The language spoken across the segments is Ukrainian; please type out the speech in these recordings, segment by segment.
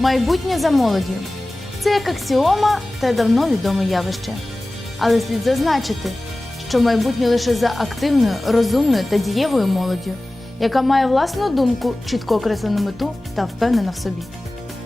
Майбутнє за молоддю. Це як аксіома та давно відоме явище. Але слід зазначити, що майбутнє лише за активною, розумною та дієвою молоддю, яка має власну думку, чітко окреслену мету та впевнена в собі.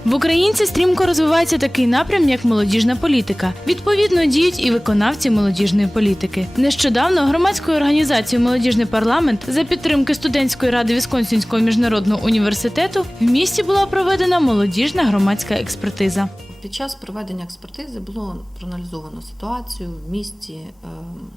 В українці стрімко розвивається такий напрям, як молодіжна політика. Відповідно діють і виконавці молодіжної політики. Нещодавно громадською організацією Молодіжний парламент за підтримки студентської ради Вісконсінського міжнародного університету в місті була проведена молодіжна громадська експертиза. Під час проведення експертизи було проаналізовано ситуацію в місті, ем,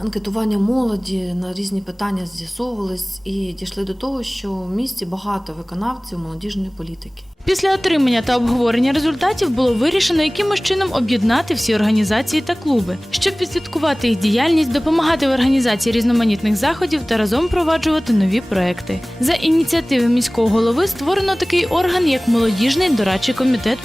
анкетування молоді на різні питання з'ясовувались і дійшли до того, що в місті багато виконавців молодіжної політики. Після отримання та обговорення результатів було вирішено, якимось чином об'єднати всі організації та клуби, щоб відслідкувати їх діяльність, допомагати в організації різноманітних заходів та разом впроваджувати нові проекти. За ініціативи міського голови створено такий орган, як молодіжний дорадчий комітет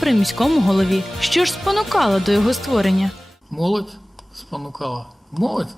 при міському голові. Що ж спонукало до його створення? Молодь спонукала. Молодь.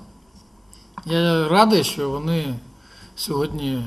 Я радий, що вони сьогодні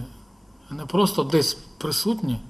не просто десь присутні,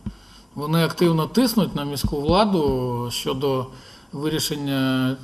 вони активно тиснуть на міську владу щодо вирішення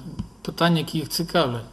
питань, які їх цікавлять.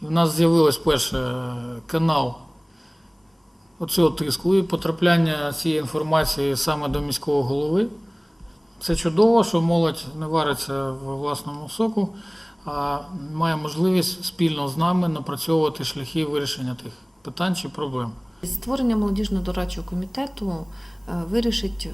В нас з'явилось перше канал оцього тиску і потрапляння цієї інформації саме до міського голови. Це чудово, що молодь не вариться в власному соку, має можливість спільно з нами напрацьовувати шляхи вирішення тих питань чи проблем. Створення молодіжного дорадчого комітету е, вирішить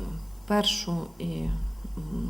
першу і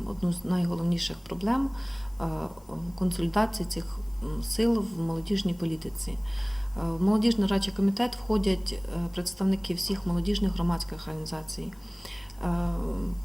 одну з найголовніших проблем е, консолідації цих сил в молодіжній політиці. Е, В молодіжний дорадчий комітет входять представники всіх молодіжних громадських організацій,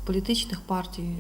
політичних партій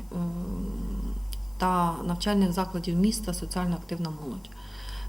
та навчальних закладів міста соціально активна молодь.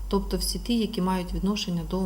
Тобто всі ті, які мають відношення до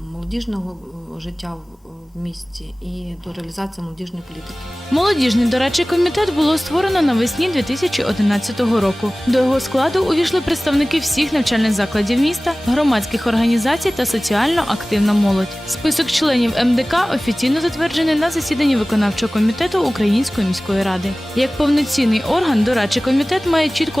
молодіжного е, життя в- місті і до реалізації молодіжної політики. Молодіжний дорадчий комітет було створено навесні 2011 року. До його складу увійшли представники всіх навчальних закладів міста, громадських організацій та соціально активна молодь. Список членів МДК офіційно затверджений на засіданні виконавчого комітету Української міської ради. Як повноцінний орган, дорадчий комітет має чітко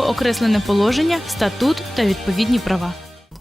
окреслене положення, статут та відповідні права.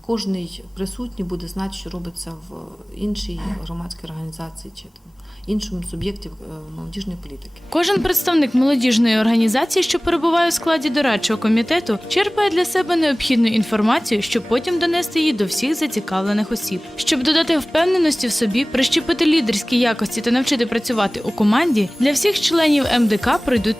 Кожний присутній буде знати, що робиться в іншій громадській організації чи там іншому суб'єкті е, молодіжної політики. Кожен представник молодіжної організації, що перебуває у складі дорадчого комітету, черпає для себе необхідну інформацію, щоб потім донести її до всіх зацікавлених осіб. Щоб додати впевненості в собі, прищепити лідерські якості та навчити працювати у команді, для всіх членів МДК пройдуть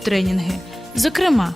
тренінги. Зокрема,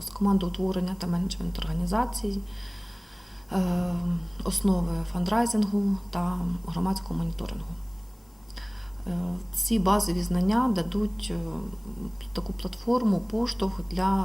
з командоутворення та менеджмент організацій, основи фандрайзингу та громадського моніторингу. Е, Ці базові знання дадуть е, таку платформу, поштовх для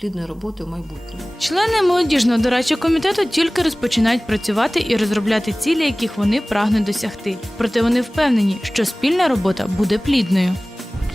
плідної роботи в майбутньому. члени молодіжного дорадчого комітету тільки розпочинають працювати і розробляти цілі, яких вони прагнуть досягти. Проте вони впевнені, що спільна робота буде плідною.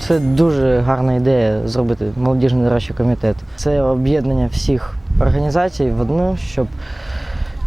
Це дуже гарна ідея зробити молодіжний дорадчий комітет. Це об'єднання всіх організацій в одну, щоб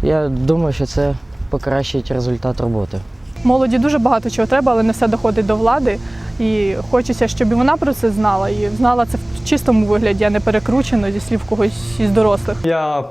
я думаю, що це покращить результат роботи. Молоді дуже багато чого треба, але не все доходить до влади. І хочеться, щоб і вона про це знала, і знала це в чистому вигляді, а не перекручено зі слів когось із дорослих. Я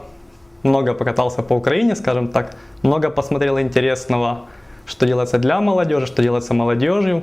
много покатался по Украине, скажем так, много посмотрел интересного, что делается для молодежи, что делается молодежью.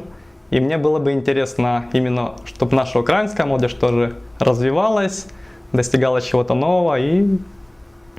И мне было бы интересно именно, чтобы наша украинская молодежь тоже развивалась, достигала чего-то нового и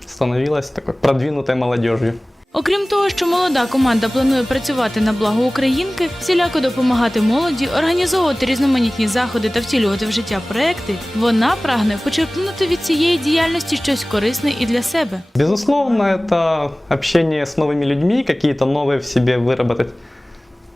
становилась такой продвинутой молодежью. Окрім того, що молода команда планує працювати на благо українки, всіляко допомагати молоді, організовувати різноманітні заходи та втілювати в життя проекти, вона прагне почерпнути від цієї діяльності щось корисне і для себе. Безусловно, это общение с новыми людьми, какие-то новые в себе выработать,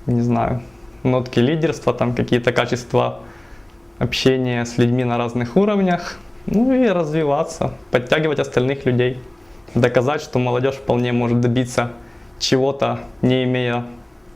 не знаю, нотки лидерства, там какие-то качества общения с людьми на разных уровнях, ну и развиваться, подтягивать остальных людей, доказать, что молодежь вполне может добиться чего-то, не имея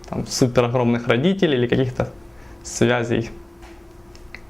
там, супер огромных родителей или каких-то связей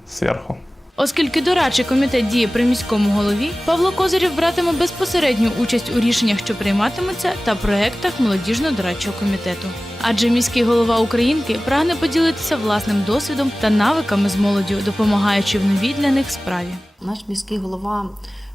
сверху. Оскільки дорадчий комітет діє при міському голові, Павло Козирів братиме безпосередню участь у рішеннях, що прийматимуться, та проектах молодіжно-дорадчого комітету. Адже міський голова Українки прагне поділитися власним досвідом та навиками з молоддю, допомагаючи в новій для них справі. Наш міський голова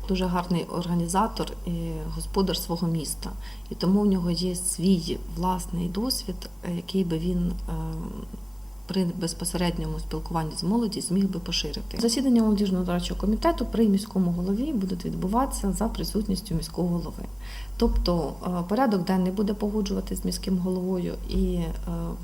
дуже гарний організатор і господар свого міста, і тому в нього є свій власний досвід, який би він е, при безпосередньому спілкуванні з молоді зміг би поширити. Засідання молодіжного дорадчого комітету при міському голові будуть відбуватися за присутністю міського голови. Тобто е, порядок денний буде погоджувати з міським головою і е,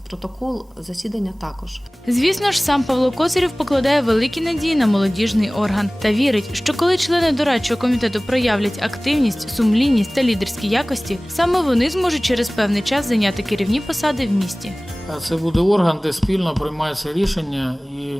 протокол засідання також. Звісно ж, сам Павло Косарєв покладає великі надії на молодіжний орган та вірить, що коли члени дорадчого комітету проявлять активність, сумлінність та лідерські якості, саме вони зможуть через певний час зайняти керівні посади в місті. А це буде орган, де спільно приймаються рішення і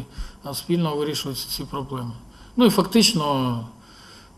спільно вирішуються ці проблеми. Ну і фактично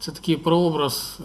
це такий прообраз е,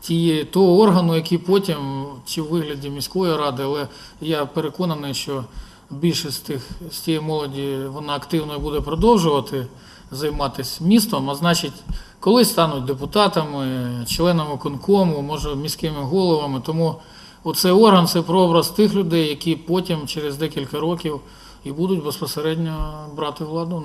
тієї, того органу, який потім, чи в вигляді міської ради, але я переконаний, що більшість тих, з тієї молоді вона активно буде продовжувати займатися містом, а значить, колись стануть депутатами, членами конкому, може міськими головами. Тому оцей орган це прообраз тих людей, які потім через декілька років і будуть безпосередньо брати владу в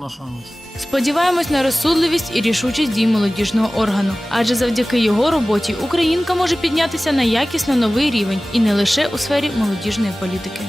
нашому місті. Сподіваємось на розсудливість і рішучість дій молодіжного органу, адже завдяки його роботі Українка може піднятися на якісно новий рівень і не лише у сфері молодіжної політики.